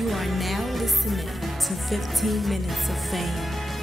You are now listening to 15 Minutes of Fame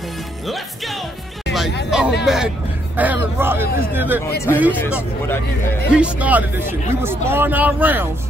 Radio. Let's go! Like, oh man, Aaron Roc, this, this, this. He, start, he started this shit. We was sparring our rounds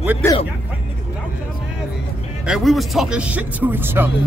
with them. And we was talking shit to each other.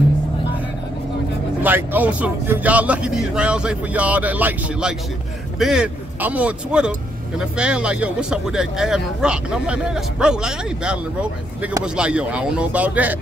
Like, oh, so y'all lucky these rounds ain't for y'all that like shit, like shit. Then I'm on Twitter and the fan like, yo, what's up with that Aaron Roc? And I'm like, man, that's bro. Like, I ain't battling bro. Nigga was like, yo, I don't know about that.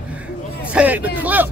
Tag the clip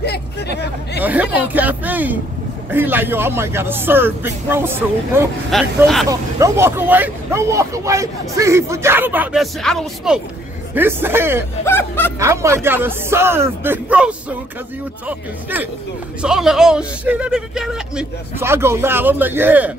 him on caffeine. And he like, yo, I might gotta serve Big Bro soon, bro. Big Bro, don't walk away, don't walk away. See, he forgot about that shit. I don't smoke. He said, I might gotta serve Big Bro soon because he was talking shit. So I'm like, oh shit, that nigga got at me. So I go live, I'm like, yeah,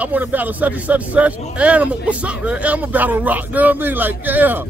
I'm to battle such and such and such. And I'm, what's up, man? And I'm a battle rock, you know what I mean? Like, yeah.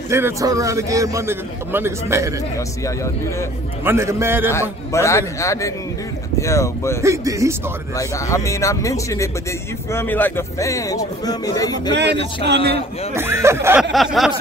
Then it turn around again, my nigga, my nigga's mad at me. Y'all see how y'all do that? My nigga mad at me. but I, I didn't do that. Yo, but He did, he started it. like shit. I, I mean, I mentioned it, but they, you feel me? Like the fans, you feel me? They, they man is the coming. You know what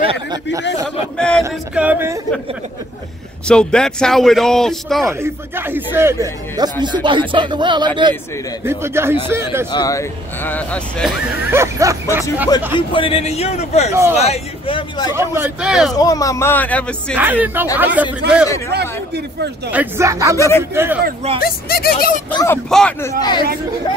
I mean? A man is coming. So that's how it all He forgot- He forgot he said that. Yeah, That's nah, you see why he I turned did. around like I that. say that. He forgot he I- said that shit. All right, I, I said it. but you put you put it in the universe, Oh. like you feel me? Like So I'm was, like, it damn. was on my mind ever since. I didn't know. I left since it you there. said I'm Roc, like, you did it first, though. Exactly. I left it You did it there. This nigga, yo, I'm partners.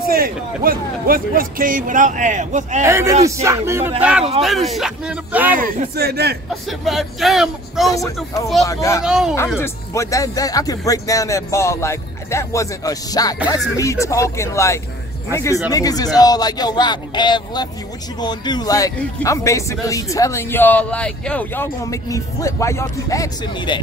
Roc, you did it first, bro. You said, what, what's, what's Cave without Ave? What's Ave And he without shot me in the about to have battles. he outrage. shot me in the battles. you said that. I said, man, damn, bro, what the Oh fuck going god! on I'm here? just, but that, that I can break down that ball like that wasn't a shot. That's me talking like niggas. Niggas is all like, yo, Roc, Ave left you. What you gonna do? Like, I'm basically telling y'all like, yo, y'all gonna make me flip. Why y'all keep asking me that?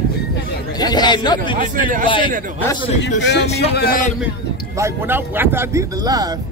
It had nothing to do that, I said that, like. That shit, You feel me? shocked the hell out of me. Like when I after I did the live,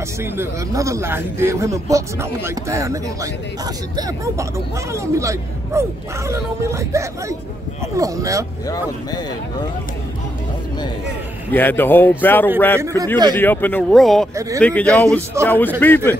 I seen the, another live he did with him and Bucks, and I was like, damn, nigga, like I said, damn, bro, about to wild on me, like, bro, wilding on me like that, like, hold on now. Yeah, I was mad, bro. I was mad. You had the whole battle at the rap end of the community day- up in the raw, At the end of thinking the y'all was y'all was that beefing.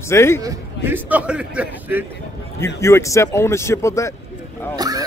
See, He started that shit. you you accept ownership of that. I don't know.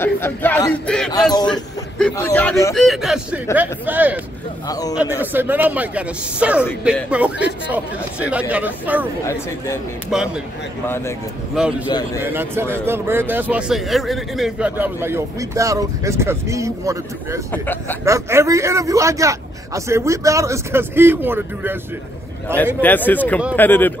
He forgot he did I that own- shit. He I forgot he that. did that shit that fast. I own That that. nigga said, man, I might gotta serve take big that. bro. He's talking shit. I gotta serve him. I take that, big My nigga. My nigga. Love You this got nigga, man. I tell this Real. another man. That's why I say every every interview I do, I was like, yo, if we battle, it's because he want to do that shit. That's every interview I got. I said, if we battle, it's because he want to do that shit. Like, That's- no- that's ain't his no love competitive lost,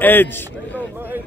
bro. edge.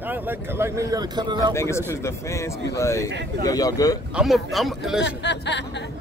I ain't Like, like nigga gotta cut it out. I think it's because the fans be like, yo, y'all good? I'm a, I'm a, listen,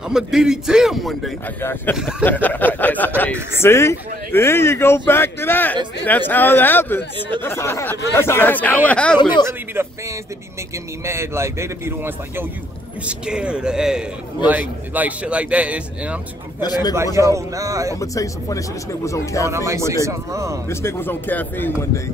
I'm a DDT him one day. I got you. That's crazy. See, there you go back to that. That's how it happens. That's how, That's how it happens. It really be the fans that be making me mad. Like they to be the ones like, yo, you you scared of Ed. Like like shit like that. Is, and I'm too competitive. This nigga Like was yo, on. nah. I'm gonna tell you some funny shit. This nigga was on and caffeine I might one say day. something wrong. This nigga was on caffeine one day,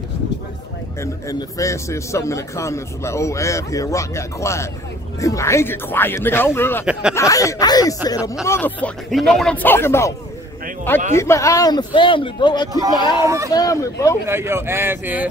and and the fan said something in the comments was like, "Oh, Ave here, Roc got quiet." He was like, "I ain't get quiet, nigga. I, don't get like, I ain't, I ain't said a motherfucker. He know what I'm talking about. I keep my eye on the family, bro. I keep my eye on the family, bro. Like yo, Ave here.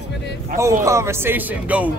Whole conversation go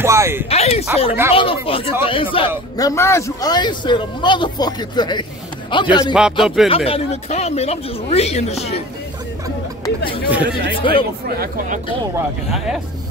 quiet. I ain't said a forgot what we was motherfucking thing. It's like- now, mind you, I ain't said a motherfucking thing. I'm Just not even- popped up I'm, in I'm there. not even commenting. I'm just reading the shit. Listen, I, ain't- I, ain't. I, call, I called Roc and I asked him.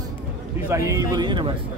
He's like, he ain't really interested.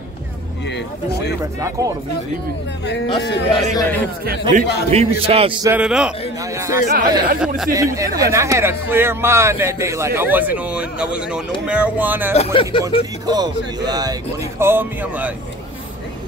Yeah. He wasn't see? interested. I called him. He, he, he, I said, I said, He, he was trying to set it up. I, just want to see if he was and, interested. and I had a clear mind that day. Like I wasn't on, I wasn't on no marijuana when he when he called me. Like when he called me, I'm like,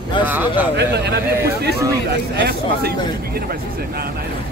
nah, I'm not And, and I didn't push the issue either. I just asked him. I said, "Would you be interested?" He said, "Nah, I'm not interested."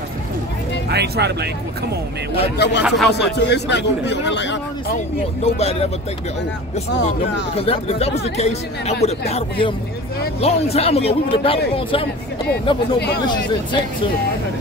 I said, "Cool." I ain't trying to be like, "Well, come on, man." What, That's why I how, told how myself much? too. It's not gonna be like I, I don't want nobody to ever think that oh this was the number because that, if that was the case I would have battled him a long time ago. We would have battled a long time. ago. I won't never know malicious intent to.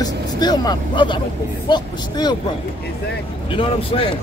It's still my brother. I don't give a fuck, but still, bro. You know what I'm saying?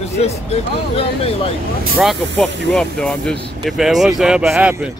It's just, it, you know what I mean? Like, Roc will fuck you up though. I'm just if it was to ever happen.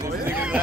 He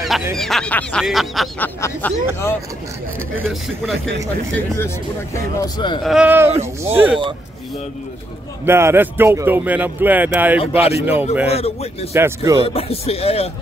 did that shit when I came out. He can't do that shit when I came outside. Oh war. shit! Nah, that's dope though, man. I'm glad now everybody know, wanted the word man. That's good. Everybody say, "Ah,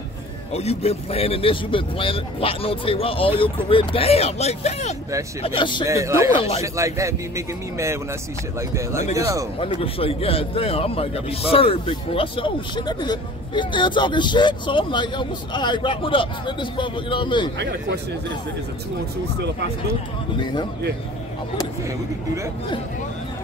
oh, you've been planning this, you've been planning, plotting on Tay Roc all your career. Damn, like damn. That shit I make got me shit mad. to Like, do in shit like that be making me mad when I see shit like that. My Like, nigga, yo. my nigga say, God damn, I might got a Be serve, bugging. big bro. I said, oh shit, that nigga, he's still talking shit. So I'm like, yo, what's, all right, rock, what up? Spin this motherfucker, you know what I mean? I got a question. Is, is, is a two on two still a possibility? You mean him? Yeah. I'm with it. Yeah, we can do that.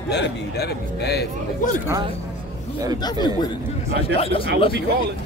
That'd be that'd be bad for With niggas. it, man. That'd be Definitely bad. with it. I, That's light. Definitely, a I will be calling.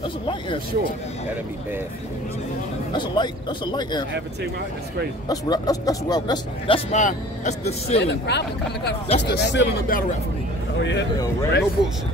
That's a light air, sure. That'd be bad. That's a light. That's a light air. Have a Tay Roc. That's crazy. That's what. I, that's that's what. I- That's that's my. That's the ceiling. problem coming That's the ceiling of battle rap for me. Oh yeah. Yo, No bullshit.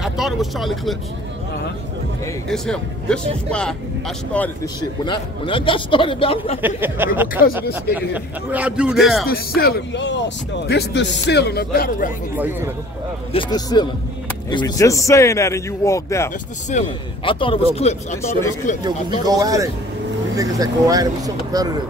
I thought it was Charlie Clips. Uh-huh. It's him. This is why I started this shit. When I when I got started battle rap, it was because of this nigga. What I do now? This the ceiling. We all started. This the ceiling of battle rap. This the ceiling. He was just ceiling. saying that and you walked out. That's the ceiling. I thought it was clips. I thought it was clips. Yo, when we go was at clips. it, we niggas that go at it, we so competitive.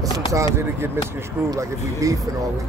But sometimes it'll get misconstrued, like if we beefing or we.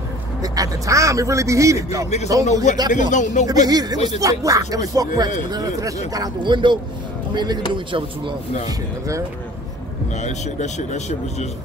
At the time, it really be heated. Yeah, though. niggas don't know what- that niggas part. don't know It be what heated. It was to fuck take the. It was fuck situation. rap. Yeah, But then after yeah, that shit got out the window, I mean, niggas knew each other too long. Nah. Shit, you know what I'm saying? Nah, that shit, that shit, that shit was just,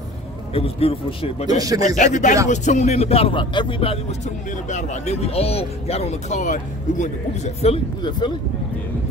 it was beautiful shit. But, that, shit but niggas had to everybody was tuned in to battle rap. Everybody was tuned in to battle rap. Then we all got on the card. We went. To, what was that? Philly? Was that Philly?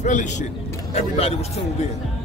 Philly shit. Everybody was tuned in.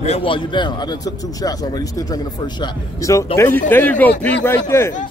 Man, while you down, I done took two shots already. You Still drinking the first shot. So Don't- there you, there you go, P, right there.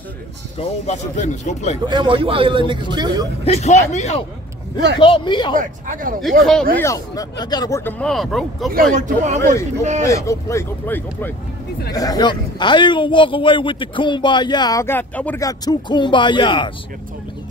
Go on about your business. Go play. Hey, well, you out here letting niggas kill you? He called me out. He called me out. Rex, I gotta he work, called me out. Now, I gotta work tomorrow, bro. Go play. gotta work Go tomorrow. I'm play. Go play. Go play. Go play. Go play. Yo, how you gonna walk away with the kumbaya? I got, I would have got two kumbayas.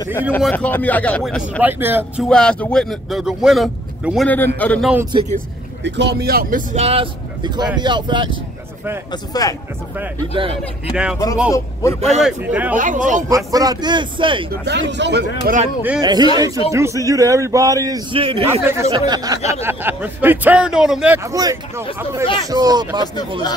He the one called me. I got witnesses right there. Two eyes, the witness, the, the winner, the winner of the, of the known tickets. He called me out, Mrs. Eyes. He called me out, facts. That's a fact. That's a fact. That's a fact. He down. He down But I'm too low. still, wait, He wait, down wait. too He down too low. But, but I did say, The battle's But- over. But I, And and he Battle's introducing you to everybody and shit. I He, think it's a, You gotta- he turned on him that I'm quick. make, no, I'm sure my people is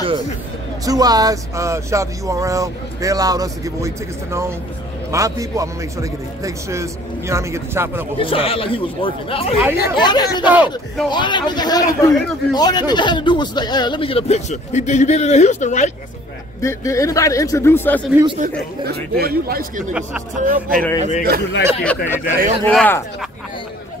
good. Two Eyes, uh, shout out to URL. They allowed us to give away tickets to NOME. My people, I'm gonna make sure they get their pictures. You know what I mean? Get to chopping up with He trying to act whomever. like he was working. All I that am. nigga had to- No, all that I'm nigga had to do- interviews, all that too. nigga had to do was say, hey, let me get a picture. He did. You did it in Houston, right? That's a fact. Did, did anybody introduce us in Houston? This he boy, did. you light skinned niggas is terrible. Hey, no, we ain't gonna do light skin thing. Hey, Dad. Uncle Rod.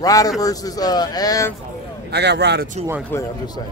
Ryder versus uh, Ave. I got Ryder 2 1 clear, I'm just saying.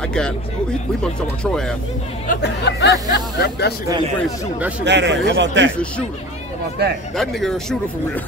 I got. Oh, we, we must talk about Troy Ave. that, that shit was crazy shooter. That shit That was is. crazy. How about He's that? a shooter. How about that? That nigga a shooter for real.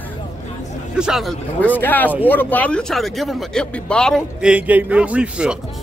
You're trying to disguise oh, water bottle. You're trying to give him an empty bottle. He ain't gave me a refill. suckers.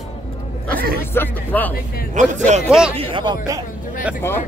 That's, what, that's the problem. What the fuck? How about that? Huh?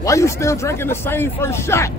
Why you still drinking the same first shot?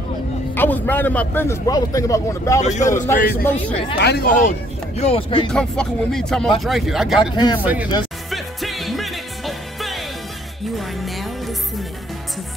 I was minding my business, bro. I was thinking about going to Bible Yo, you know what's crazy? some more shit. I ain't gonna hold you. You know what's crazy? You come fucking with me, talking about drinking. I got My the camera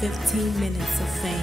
15 Minutes of Fame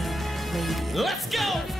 Radio. Let's go.